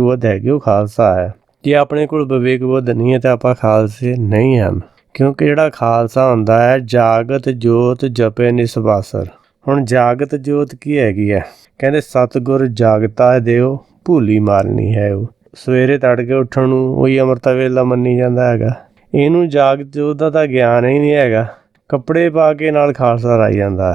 ਬੁੱਧ ਹੈਗੀ, ਉਹ ਖਾਲਸਾ ਹੈ। ਜੇ ਆਪਣੇ ਕੋਲ ਵਿਵੇਕ ਬੁੱਧ ਨਹੀਂ ਹੈ, ਤਾਂ ਆਪਾਂ ਖਾਲਸੇ ਨਹੀਂ ਹਨ। ਕਿਉਂਕਿ ਜਿਹੜਾ ਖਾਲਸਾ ਹੁੰਦਾ ਹੈ, ਜਾਗਤ, ਜੋਤ, ਜਪੇ, ਨਿਸਵਾਸਰ। ਹੁਣ ਜਾਗਤ, ਜੋਤ ਕੀ ਹੈਗੀ ਹੈ? ਕਹਿੰਦੇ ਸਤਿਗੁਰ ਜਾਗਤਾ ਦਿਓ, ਭੂਲੀ ਮਾਰਨੀ ਹੈ ਉਹ। ਸਵੇਰੇ ਤੜਕੇ ਉੱਠਣ ਨੂੰ ਉਹੀ ਅੰਮ੍ਰਿਤ ਵੇਲਾ ਮੰਨੀ ਜਾਂਦਾ ਹੈਗਾ। ਇਹਨੂੰ ਜਾਗਤ ਜੋਤ ਦਾ ਤਾਂ ਗਿਆਨ ਹੀ ਨਹੀਂ ਹੈਗਾ। ਕੱਪੜੇ ਪਾ ਕੇ ਨਾਲ ਖਾਲਸਾ ਰਾਈ ਜਾਂਦਾ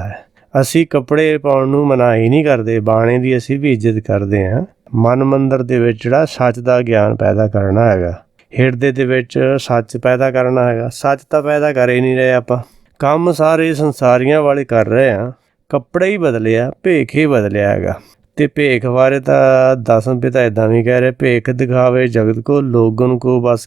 ਹੈ। ਅਸੀਂ ਕੱਪੜੇ ਪਾਉਣ ਨੂੰ ਮਨਾ ਹੀ ਨਹੀਂ ਕਰਦੇ, ਬਾਣੇ ਦੀ ਅਸੀਂ ਵੀ ਇੱਜ਼ਤ ਕਰਦੇ ਹਾਂ। ਮਨ ਮੰਦਰ ਦੇ ਵਿੱਚ ਜਿਹੜਾ ਸੱਚ ਦਾ ਗਿਆਨ ਪੈਦਾ ਕਰਨਾ ਹੈਗਾ। ਹਿਰਦੇ ਦੇ ਵਿੱਚ ਸੱਚ ਪੈਦਾ ਕਰਨਾ ਹੈਗਾ। ਸੱਚ ਤਾਂ ਪੈਦਾ ਕਰ ਹੀ ਨਹੀਂ ਰਹੇ ਆਪਾਂ। ਕੰਮ ਸਾਰੇ ਸੰਸਾਰੀਆਂ ਵਾਲੇ ਕਰ ਰਹੇ ਆ ਕੱਪੜੇ ਹੀ ਬਦਲਿਆ ਆ ਭੇਖ ਹੀ ਬਦਲਿਆ ਹੈਗਾ। ਤੇ ਭੇਖ ਬਾਰੇ ਤਾਂ ਦਸਮ ਪਿਤਾ ਇਦਾਂ ਵੀ ਕਹਿ ਰਹੇ, ਭੇਖ ਦਿਖਾਵੇ ਜਗਤ ਕੋ, ਲੋਗਨ ਕੋ ਬਸ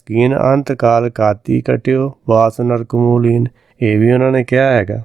ਕੀਨ, ਅੰਤ ਕਾਲ ਕਾਤੀ ਕਟਿਓ, ਵਾਸ ਨਰਕ ਮੂਲੀਨ। ਇਹ ਵੀ ਉਹਨਾਂ ਨੇ ਕਿਹਾ ਹੈਗਾ।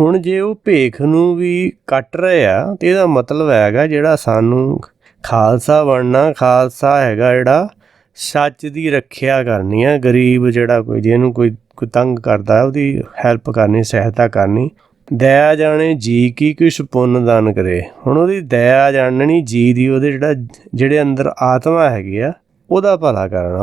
ਹੁਣ ਜੇ ਉਹ ਭੇਖ ਨੂੰ ਵੀ ਕੱਟ ਰਹੇ ਆ, ਤੇ ਇਹਦਾ ਮਤਲਬ ਹੈਗਾ ਜਿਹੜਾ ਸਾਨੂੰ ਖਾਲਸਾ ਬਣਨਾ, ਖਾਲਸਾ ਹੈਗਾ ਜਿਹੜਾ ਸੱਚ ਦੀ ਰੱਖਿਆ ਕਰਨੀ ਆ। ਗਰੀਬ ਜਿਹੜਾ ਕੋਈ, ਜਿਹਨੂੰ ਕੋਈ ਕੋਈ ਤੰਗ ਕਰਦਾ, ਉਹਦੀ ਹੈਲਪ ਕਰਨੀ, ਸਹਾਇਤਾ ਕਰਨੀ। ਦਇਆ ਜਾਣੇ ਜੀ ਕੀ ਕਿਛ ਪੁੰਨ ਦਾਨ ਕਰੇ। ਹੁਣ ਉਹਦੀ ਦਇਆ ਜਾਣਨੀ ਜੀ ਦੀ ਉਹਦੇ ਜਿਹੜਾ, ਜਿਹੜੇ ਅੰਦਰ ਆਤਮਾ ਹੈਗੀ ਆ, ਉਹਦਾ ਭਲਾ ਕਰਨਾ,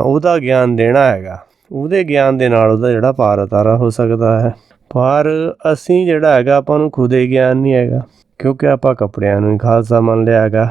ਉਹਦਾ ਗਿਆਨ ਦੇਣਾ ਹੈਗਾ। ਉਹਦੇ ਗਿਆਨ ਦੇ ਨਾਲ ਉਹਦਾ ਜਿਹੜਾ ਪਾਰ ਉਤਾਰਾ ਹੋ ਸਕਦਾ ਹੈ। ਪਰ ਅਸੀਂ ਜਿਹੜਾ ਹੈਗਾ, ਆਪਾਂ ਨੂੰ ਖੁਦੇ ਗਿਆਨ ਨਹੀਂ ਹੈਗਾ, ਕਿਉਂਕਿ ਆਪਾਂ ਕੱਪੜਿਆਂ ਨੂੰ ਹੀ ਖਾਲਸਾ ਮੰਨ ਲਿਆ ਹੈਗਾ।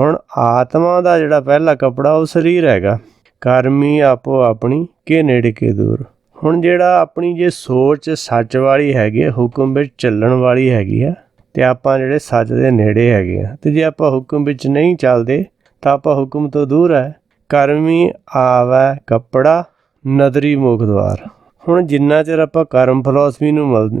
ਹੁਣ ਆਤਮਾ ਦਾ ਜਿਹੜਾ ਪਹਿਲਾ ਕੱਪੜਾ, ਉਹ ਸਰੀਰ ਹੈਗਾ। ਕਰਮੀ ਆਪੋ ਆਪਣੀ ਕੇ ਨੇੜੇ ਕੇ ਦੂਰ। ਹੁਣ ਜਿਹੜਾ ਆਪਣੀ ਜੇ ਸੋਚ ਸੱਚ ਵਾਲੀ ਹੈਗੀ ਹੈ ਹੁਕਮ ਵਿੱਚ ਚੱਲਣ ਵਾਲੀ ਹੈਗੀ ਆ, ਤੇ ਆਪਾਂ ਜਿਹੜੇ ਸੱਚ ਦੇ ਨੇੜੇ ਹੈਗੇ ਆ, ਤੇ ਜੇ ਆਪਾਂ ਹੁਕਮ ਵਿੱਚ ਨਹੀਂ ਚੱਲਦੇ, ਤਾਂ ਆਪਾਂ ਹੁਕਮ ਤੋਂ ਦੂਰ ਹੈ ਕਰਮੀ ਆਵੈ ਕੱਪੜਾ, ਨਦਰੀ ਮੁਖ ਦਵਾਰ ਹੁਣ ਜਿੰਨਾ ਚਿਰ ਆਪਾਂ ਕਰਮ ਫਿਲਾਸਫੀ ਨੂੰ ਮਲ-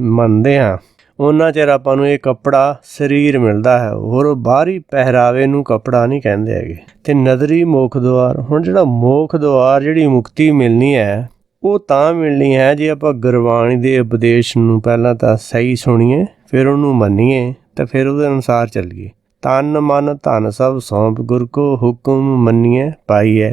ਮੰਨਦੇ ਹਾਂ ਉਹਨਾਂ ਚਿਰ ਆਪਾਂ ਨੂੰ ਇਹ ਕੱਪੜਾ ਸਰੀਰ ਮਿਲਦਾ ਹੈ। ਹੋਰ ਬਾਹਰੀ ਪਹਿਰਾਵੇ ਨੂੰ ਕੱਪੜਾ ਨਹੀਂ ਕਹਿੰਦੇ ਹੈਗੇ। ਤੇ ਨਦਰੀ ਮੁਖ ਦੁਆਰ, ਹੁਣ ਜਿਹੜਾ ਮੋਖ ਦੁਆਰ ਜਿਹੜੀ ਮੁਕਤੀ ਮਿਲਣੀ ਹੈ ਉਹ ਤਾਂ ਮਿਲਣੀ ਹੈ ਜੇ ਆਪਾਂ ਗੁਰਬਾਣੀ ਦੇ ਉਪਦੇਸ਼ ਨੂੰ ਪਹਿਲਾਂ ਤਾਂ ਸਹੀ ਸੁਣੀਏ, ਫਿਰ ਉਹਨੂੰ ਮੰਨੀਏ, ਤਾਂ ਫਿਰ ਉਹਦੇ ਅਨੁਸਾਰ ਚੱਲੀਏ। ਤਨ ਮਨ ਧਨ ਸਭ ਸੌਂਪ, ਗੁਰ ਕੋ ਹੁਕਮ ਮੰਨੀਏ ਪਾਈਏ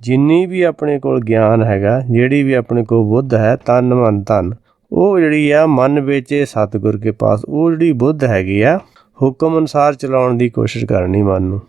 ਜਿੰਨੀ ਵੀ ਆਪਣੇ ਕੋਲ ਗਿਆਨ ਹੈਗਾ, ਜਿਹੜੀ ਵੀ ਆਪਣੇ ਕੋਲ ਬੁੱਧ ਹੈ, ਤਨ ਮਨ ਧਨ, ਉਹ ਜਿਹੜੀ ਆ ਮਨ ਵਿੱਚ ਸਤਿਗੁਰ ਕੇ ਪਾਸ, ਉਹ ਜਿਹੜੀ ਬੁੱਧ ਹੈਗੀ ਆ, ਹੁਕਮ ਅਨੁਸਾਰ ਚਲਾਉਣ ਦੀ ਕੋਸ਼ਿਸ਼ ਕਰਨੀ ਮਨ ਨੂੰ।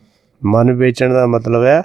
ਮਨ ਵੇਚਣ ਦਾ ਮਤਲਬ ਹੈ,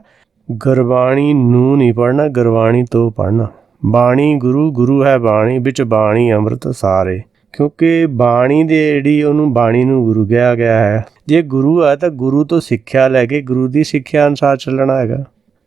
ਗੁਰਬਾਣੀ ਨੂੰ ਨਹੀਂ ਪੜਨਾ ਗੁਰਬਾਣੀ ਤੋਂ ਪੜਨਾ ਬਾਣੀ ਗੁਰੂ ਗੁਰੂ ਹੈ ਬਾਣੀ, ਵਿੱਚ ਬਾਣੀ ਅੰਮ੍ਰਿਤ ਸਾਰੇ। ਕਿਉਂਕਿ ਬਾਣੀ ਦੇ ਜਿਹੜੀ ਉਹਨੂੰ ਬਾਣੀ ਨੂੰ ਗੁਰੂ ਕਿਹਾ ਗਿਆ ਹੈ। ਜੇ ਗੁਰੂ ਆ ਤਾਂ ਗੁਰੂ ਤੋਂ ਸਿੱਖਿਆ ਲੈ ਕੇ ਗੁਰੂ ਦੀ ਸਿੱਖਿਆ ਅਨੁਸਾਰ ਚੱਲਣਾ ਹੈਗਾ।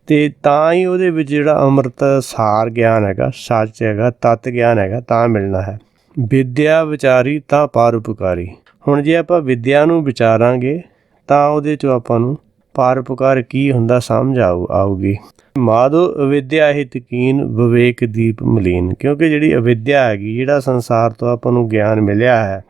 ਤੇ ਤਾਂ ਹੀ ਉਹਦੇ ਵਿੱਚ ਜਿਹੜਾ ਅੰਮ੍ਰਿਤ ਸਾਰ ਗਿਆਨ ਹੈਗਾ, ਸੱਚ ਹੈਗਾ, ਤਤ ਗਿਆਨ ਹੈਗਾ, ਤਾਂ ਮਿਲਣਾ ਹੈ। ਵਿਦਿਆ ਵਿਚਾਰੀ ਤਾਂ ਪਰਉਪਕਾਰੀ। ਹੁਣ ਜੇ ਆਪਾਂ ਵਿਦਿਆ ਨੂੰ ਵਿਚਾਰਾਂਗੇ, ਤਾਂ ਉਹਦੇ ਚੋਂ ਆਪਾਂ ਨੂੰ ਪਰਉਪਕਾਰ ਕੀ ਹੁੰਦਾ ਸਮਝ ਆਉ ਆਊਗੀ। ਮਾਧੋ ਅਵਿਦਿਆ ਹੀ ਤਕੀਨ ਵਿਵੇਕ ਦੀਪ ਮਲੀਨ। ਕਿਉਂਕਿ ਜਿਹੜੀ ਅਵਿਦਿਆ ਹੈਗੀ, ਜਿਹੜਾ ਸੰਸਾਰ ਤੋਂ ਆਪਾਂ ਨੂੰ ਗਿਆਨ ਮਿਲਿਆ ਹੈ,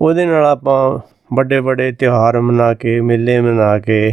ਉਹਦੇ ਨਾਲ ਆਪਾਂ ਵੱਡੇ ਵੱਡੇ ਤਿਉਹਾਰ ਮਨਾ ਕੇ, ਮੇਲੇ ਮਨਾ ਕੇ,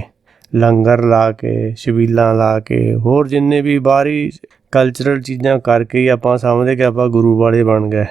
ਲੰਗਰ ਲਾ ਕੇ, ਸ਼ਬੀਲਾਂ ਲਾ ਕੇ, ਹੋਰ ਜਿੰਨੇ ਵੀ ਬਾਹਰੀ ਕਲਚਰਲ ਚੀਜ਼ਾਂ ਕਰਕੇ ਹੀ ਆਪਾਂ ਸਮਝਦੇ ਕਿ ਆਪਾਂ ਗੁਰੂ ਵਾਲੇ ਬਣ ਗਏ।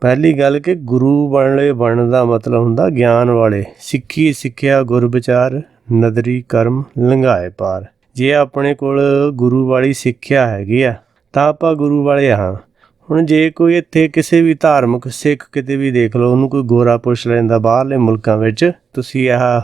ਪਹਿਲੀ ਗੱਲ ਕਿ ਗੁਰੂ ਬਣਲੇ ਬਣਨ ਦਾ ਮਤਲਬ ਹੁੰਦਾ ਗਿਆਨ ਵਾਲੇ। ਸਿੱਖੀ ਸਿੱਖਿਆ ਗੁਰ ਵਿਚਾਰ। ਨਦਰੀ ਕਰਮ ਲੰਘਾਏ ਪਾਰ। ਜੇ ਆਪਣੇ ਕੋਲ ਗੁਰੂ ਵਾਲੀ ਸਿੱਖਿਆ ਹੈਗੀ ਆ, ਤਾਂ ਆਪਾਂ ਗੁਰੂ ਵਾਲੇ ਹਾਂ। ਹੁਣ ਜੇ ਕੋਈ ਇੱਥੇ ਕਿਸੇ ਵੀ ਧਾਰਮਿਕ ਸਿੱਖ ਕਿਤੇ ਵੀ ਦੇਖ ਲਓ, ਉਹਨੂੰ ਕੋਈ ਗੋਰਾ ਪੁੱਛ ਲੈਂਦਾ ਬਾਹਰਲੇ ਮੁਲਕਾਂ ਵਿੱਚ, ਤੁਸੀਂ ਆਹ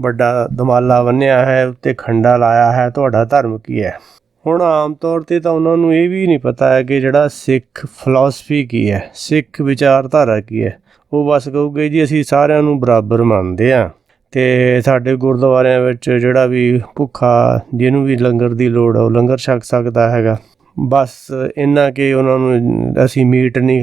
ਵੱਡਾ ਦਮਾਲਾ ਬੰਨਿਆ ਹੈ, ਉੱਤੇ ਖੰਡਾ ਲਾਇਆ ਹੈ, ਤੁਹਾਡਾ ਧਰਮ ਕੀ ਹੈ? ਹੁਣ ਆਮ ਤੌਰ ਤੇ ਤਾਂ ਉਹਨਾਂ ਨੂੰ ਇਹ ਵੀ ਨਹੀਂ ਪਤਾ ਹੈ ਕਿ ਜਿਹੜਾ ਸਿੱਖ ਫਿਲਾਸਫੀ ਕੀ ਹੈ, ਸਿੱਖ ਵਿਚਾਰਧਾਰਾ ਕੀ ਹੈ। ਉਹ ਬਸ ਕਹੂਗੇ ਜੀ, ਅਸੀਂ ਸਾਰਿਆਂ ਨੂੰ ਬਰਾਬਰ ਮੰਨਦੇ ਆ ਤੇ ਸਾਡੇ ਗੁਰਦੁਆਰਿਆਂ ਵਿੱਚ ਜਿਹੜਾ ਵੀ ਭੁੱਖਾ, ਜਿਹਨੂੰ ਵੀ ਲੰਗਰ ਦੀ ਲੋੜ ਆ, ਉਹ ਲੰਗਰ ਛਕ ਸਕਦਾ ਹੈਗਾ। ਬਸ ਇੰਨਾ ਕਿ ਉਹਨਾਂ ਨੂੰ ਅਸੀਂ ਮੀਟ ਨਹੀਂ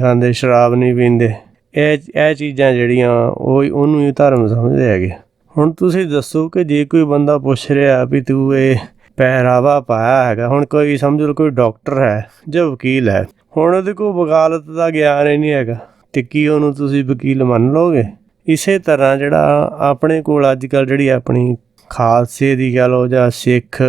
ਖਾਂਦੇ, ਸ਼ਰਾਬ ਨਹੀਂ ਪੀਂਦੇ। ਇਹ ਇਹ ਚੀਜ਼ਾਂ ਜਿਹੜੀਆਂ, ਉਹ ਉਹਨੂੰ ਹੀ ਧਰਮ ਸਮਝਦੇ ਹੈਗੇ। ਹੁਣ ਤੁਸੀਂ ਦੱਸੋ ਕਿ ਜੇ ਕੋਈ ਬੰਦਾ ਪੁੱਛ ਰਿਹਾ ਵੀ ਤੂੰ ਇਹ ਪਹਿਰਾਵਾ ਪਾਇਆ ਹੈਗਾ, ਹੁਣ ਕੋਈ ਸਮਝ ਲਓ ਕੋਈ ਡਾਕਟਰ ਹੈ ਜਾਂ ਵਕੀਲ ਹੈ, ਹੁਣ ਉਹਦੇ ਕੋਲ ਵਕਾਲਤ ਦਾ ਗਿਆਨ ਹੀ ਨਹੀਂ ਹੈਗਾ, ਤੇ ਕੀ ਉਹਨੂੰ ਤੁਸੀਂ ਵਕੀਲ ਮੰਨ ਲਓਗੇ? ਇਸੇ ਤਰ੍ਹਾਂ ਜਿਹੜਾ ਆਪਣੇ ਕੋਲ ਅੱਜ ਕੱਲ ਜਿਹੜੀ ਆਪਣੀ ਖਾਲਸੇ ਦੀ ਗੱਲ ਹੋ ਜਾਂ ਸਿੱਖ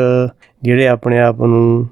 ਜਿਹੜੇ ਆਪਣੇ ਆਪ ਨੂੰ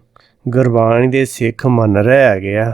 ਗੁਰਬਾਣੀ ਦੇ ਸਿੱਖ ਮੰਨ ਰਹੇ ਹੈਗੇ ਆ,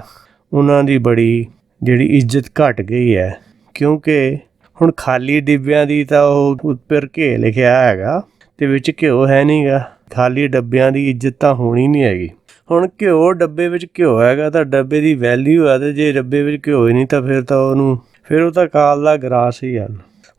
ਉਹਨਾਂ ਦੀ ਬੜੀ ਜਿਹੜੀ ਇੱਜ਼ਤ ਘਟ ਗਈ ਹੈ। ਕਿਉਂਕਿ ਹੁਣ ਖਾਲੀ ਡਿੱਬਿਆਂ ਦੀ ਤਾਂ ਉਹ ਉੱਪਰ ਘੇ ਲਿਖਿਆ ਹੈਗਾ ਤੇ ਵਿੱਚ ਘਿਓ ਹੈ ਨਹੀਂਗਾ। ਖਾਲੀ ਡੱਬਿਆਂ ਦੀ ਇੱਜ਼ਤ ਤਾਂ ਹੋਣੀ ਨਹੀਂ ਹੈਗੀ। ਹੁਣ ਘਿਓ ਡੱਬੇ ਵਿੱਚ ਘਿਓ ਹੈਗਾ ਤਾਂ ਡੱਬੇ ਦੀ ਵੈਲਿਊ ਆ ਤੇ ਜੇ ਡੱਬੇ ਵਿੱਚ ਘਿਓ ਹੀ ਨਹੀਂ ਤਾਂ ਫਿਰ ਤਾਂ ਉਹਨੂੰ ਫਿਰ ਉਹ ਤਾਂ ਕਾਲ ਦਾ ਗਰਾਸ ਹੀ ਹਨ।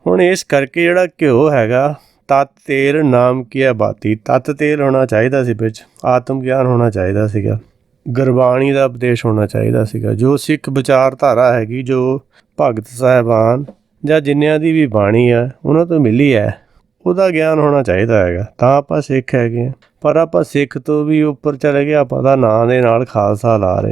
ਹੁਣ ਇਸ ਕਰਕੇ ਜਿਹੜਾ ਘਿਓ ਹੈਗਾ, ਤਤ, ਤੇਲ, ਨਾਮ ਕੀ ਹੈ ਬਾਤੀ? ਤਤ, ਤੇਲ ਹੋਣਾ ਚਾਹੀਦਾ ਸੀ ਵਿੱਚ, ਆਤਮ ਗਿਆਨ ਹੋਣਾ ਚਾਹੀਦਾ ਸੀਗਾ। ਗੁਰਬਾਣੀ ਦਾ ਉਪਦੇਸ਼ ਹੋਣਾ ਚਾਹੀਦਾ ਸੀਗਾ, ਜੋ ਸਿੱਖ ਵਿਚਾਰਧਾਰਾ ਹੈਗੀ, ਜੋ ਭਗਤ ਸਾਹਿਬਾਨ ਜਾਂ ਜਿੰਨਿਆਂ ਦੀ ਵੀ ਬਾਣੀ ਆ ਉਹਨਾਂ ਤੋਂ ਮਿਲੀ ਹੈ, ਉਹਦਾ ਗਿਆਨ ਹੋਣਾ ਚਾਹੀਦਾ ਹੈਗਾ। ਤਾਂ ਆਪਾਂ ਸਿੱਖ ਹੈਗੇ ਹਾਂ। ਪਰ ਆਪਾਂ ਸਿੱਖ ਤੋਂ ਵੀ ਉੱਪਰ ਚਲੇ ਗਏ, ਆਪਾਂ ਦਾ ਨਾਂ ਦੇ ਨਾਲ ਖਾਲਸਾ ਲਾ ਰਹੇ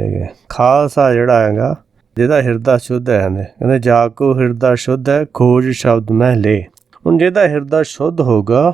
ਹੈਗੇ ਖਾਲਸਾ ਜਿਹੜਾ ਹੈਗਾ ਜਿਹਦਾ ਹਿਰਦਾ ਸ਼ੁੱਧ ਹੈ ਕਹਿੰਦੇ ਕਹਿੰਦੇ, ਜਾ ਕੋ ਹਿਰਦਾ ਸ਼ੁੱਧ ਹੈ, ਖੋਜ ਸ਼ਬਦ ਮਹਿਲੇ ਹੁਣ ਜਿਹਦਾ ਹਿਰਦਾ ਸ਼ੁੱਧ ਹੋਗਾ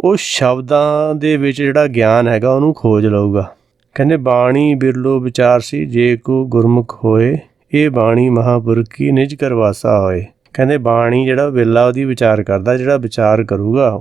ਉਹ ਸ਼ਬਦਾਂ ਦੇ ਵਿੱਚ ਜਿਹੜਾ ਗਿਆਨ ਹੈਗਾ, ਉਹਨੂੰ ਖੋਜ ਲਊਗਾ। ਕਹਿੰਦੇ, ਬਾਣੀ ਬਿਰਲੋ ਵਿਚਾਰ ਸੀ, ਜੇ ਕੋ ਗੁਰਮੁਖ ਹੋਏ, ਇਹ ਬਾਣੀ ਮਹਾਪੁਰਖ ਕੀ ਨਿਜ ਕਰਵਾਸਾ ਹੋਏ। ਕਹਿੰਦੇ, ਬਾਣੀ ਜਿਹੜਾ ਵੇਲਾ ਉਹਦੀ ਵਿਚਾਰ ਕਰਦਾ, ਜਿਹੜਾ ਵਿਚਾਰ ਕਰੂਗਾ,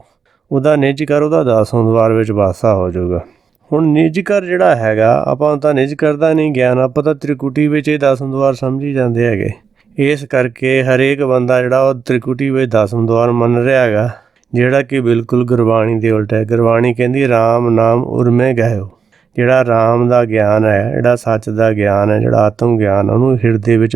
ਉਹਦਾ ਨਿਜ ਕਰ, ਉਹਦਾ ਦਸਵੇਂ ਦਵਾਰ ਵਿੱਚ ਵਾਸਾ ਹੋ ਜਾਊਗਾ। ਹੁਣ ਨਿਜ ਕਰ ਜਿਹੜਾ ਹੈਗਾ, ਆਪਾਂ ਤਾਂ ਨਿਜ ਕਰਦਾ ਨਹੀਂ ਗਿਆਨ, ਆਪਾਂ ਤਾਂ ਤ੍ਰਿਕੁਟੀ ਵਿੱਚ ਇਹ ਦਸਵੇਂ ਦਵਾਰ ਸਮਝੀ ਜਾਂਦੇ ਹੈਗੇ। ਇਸ ਕਰਕੇ ਹਰੇਕ ਬੰਦਾ ਜਿਹੜਾ ਉਹ ਤ੍ਰਿਕੁਟੀ ਵਿੱਚ ਦਸਮ ਦਵਾਰ ਮੰਨ ਰਿਹਾ ਹੈਗਾ, ਜਿਹੜਾ ਕਿ ਬਿਲਕੁਲ ਗੁਰਬਾਣੀ ਦੇ ਉਲਟ ਹੈ। ਗੁਰਬਾਣੀ ਕਹਿੰਦੀ RAM ਨਾਮ ਉਰਮੇ ਗਇਓ ਜਿਹੜਾ RAM ਦਾ ਗਿਆਨ ਹੈ, ਜਿਹੜਾ ਸੱਚ ਦਾ ਗਿਆਨ ਹੈ, ਜਿਹੜਾ ਆਤਮ ਗਿਆਨ ਉਹਨੂੰ ਹਿਰਦੇ ਵਿੱਚ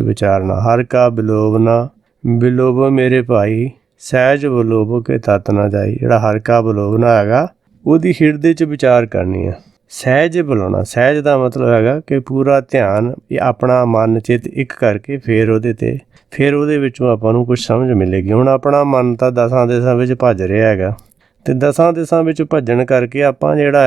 ਵਿਚਾਰਨਾ। ਹਰ ਕਾ ਬਿਲੋਵਨਾ ਬਿਲੋਵ ਮੇਰੇ ਭਾਈ, ਸਹਿਜ ਬਲੋਵ ਕੇ ਤਤ ਨਾ ਜਾਈ। ਜਿਹੜਾ ਹਰ ਕਾ ਬਿਲੋਵਨਾ ਹੈਗਾ ਉਹਦੀ ਹਿਰਦੇ 'ਚ ਵਿਚਾਰ ਕਰਨੀ ਆ। ਸਹਿਜ ਬੁਲਾਉਣਾ। ਸਹਿਜ ਦਾ ਮਤਲਬ ਹੈਗਾ ਕਿ ਪੂਰਾ ਧਿਆਨ ਇਹ ਆਪਣਾ ਮਨ ਚਿੱਤ ਇੱਕ ਕਰਕੇ ਫੇਰ ਉਹਦੇ ਤੇ, ਫਿਰ ਉਹਦੇ ਵਿੱਚੋਂ ਆਪਾਂ ਨੂੰ ਕੁਝ ਸਮਝ ਮਿਲੇਗੀ। ਹੁਣ ਆਪਣਾ ਮਨ ਤਾਂ ਦਸਾਂ ਦੇਸਾਂ ਵਿੱਚ ਭੱਜ ਰਿਹਾ ਹੈਗਾ। ਤੇ ਦਸਾਂ ਦੇਸਾਂ ਵਿੱਚ ਭੱਜਣ ਕਰਕੇ ਆਪਾਂ ਜਿਹੜਾ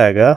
ਹੈਗਾ,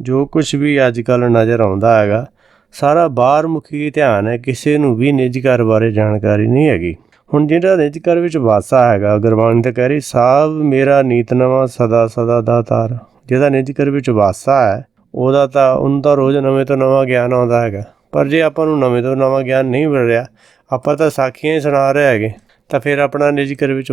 ਜੋ ਕੁਝ ਵੀ ਅੱਜ ਕੱਲ ਨਜ਼ਰ ਆਉਂਦਾ ਹੈਗਾ, ਸਾਰਾ ਬਾਹਰ ਮੁਖੀ ਧਿਆਨ ਹੈ। ਕਿਸੇ ਨੂੰ ਵੀ ਨਿੱਜ ਘਰ ਬਾਰੇ ਜਾਣਕਾਰੀ ਨਹੀਂ ਹੈਗੀ। ਹੁਣ ਜਿਹੜਾ ਨਿੱਜ ਘਰ ਵਿੱਚ ਵਾਸਾ ਹੈਗਾ, ਗੁਰਬਾਣੀ ਤੇ ਕਹਿ ਰਹੀ ਸਾਹਿਬ ਮੇਰਾ ਨੀਤ ਨਵਾਂ ਸਦਾ ਸਦਾ ਦਾਤਾਰ ਜਿਹਦਾ ਨਿੱਜ ਘਰ ਵਿੱਚ ਵਾਸਾ ਹੈ, ਉਹਦਾ ਤਾਂ, ਉਹਨੂੰ ਤਾਂ ਰੋਜ਼ ਨਵੇਂ ਤੋਂ ਨਵਾਂ ਗਿਆਨ ਆਉਂਦਾ ਹੈਗਾ। ਪਰ ਜੇ ਆਪਾਂ ਨੂੰ ਨਵੇਂ ਤੋਂ ਨਵਾਂ ਗਿਆਨ ਨਹੀਂ ਮਿਲ ਰਿਹਾ, ਆਪਾਂ ਤਾਂ ਸਾਖੀਆਂ ਹੀ ਸੁਣਾ ਰਹੇ ਹੈਗੇ, ਤਾਂ ਫਿਰ ਆਪਣਾ ਨਿੱਜ ਘਰ ਵਿੱਚ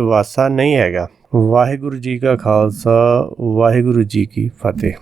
ਵਾਸਾ ਨਹੀਂ ਹੈਗਾ। ਵਾਹਿਗੁਰੂ ਜੀ ਕਾ ਖਾਲਸਾ, ਵਾਹਿਗੁਰੂ ਜੀ ਕੀ ਫਤਿਹ।